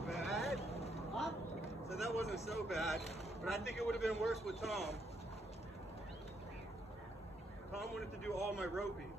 so bad. Huh? So that wasn't so bad. But I think it would have been worse with Tom. Tom wanted to do all my roping.